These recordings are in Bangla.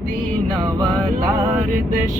মদিনাওয়ালার দেশ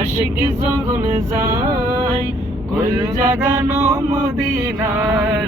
আশিক যখন যায় কুল জাগানো মদিনা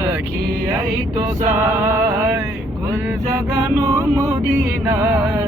রাখিয়াই তো যায়। কুল জাগানো মদিনা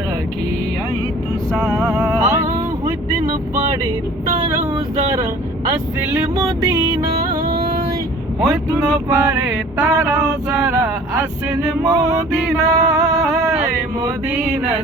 রাখিয়াই তো যায়। হইতে না পারে তারাও যারা আসিল মদিনায়। হইতে না পারে তারাও যারা আসিল মদিনা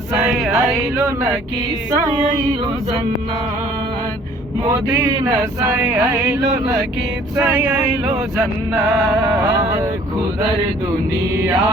সাই আইলো নাকি? সাই আইলো জান্নাত। মদিনা সাই আইলো নাকি? সাই আইলো জান্নাত। খুদার দুনিয়া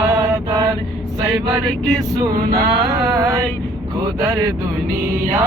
তার সাইবার কি সুনাই খুদার দুনিয়া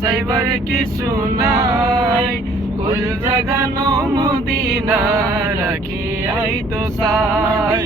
সাইবার কি সুনাই কুল জাগানো মদিনা রাখি আই সাই।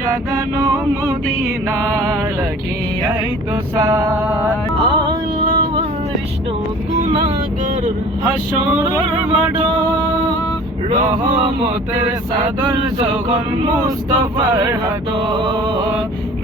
জাগানো মদিনা আই তো সাই আল্লাহ বিষ্ণু গুনাগার হাসরের মাডো রহমতের সাদর যখন মুস্তফার হাত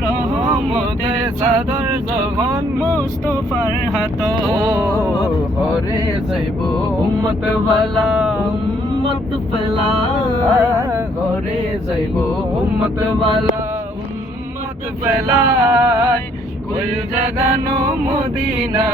রহমতের সাদর যখন মুস্তফার হাত। হরে যাইব উম্মত ওয়ালা উম্মত ফেলা ঘরে যাইব উম্মত वाला উম্মত ফেলাই। কুল জাগানো মদিনা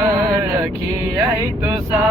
রাখি আই তো সা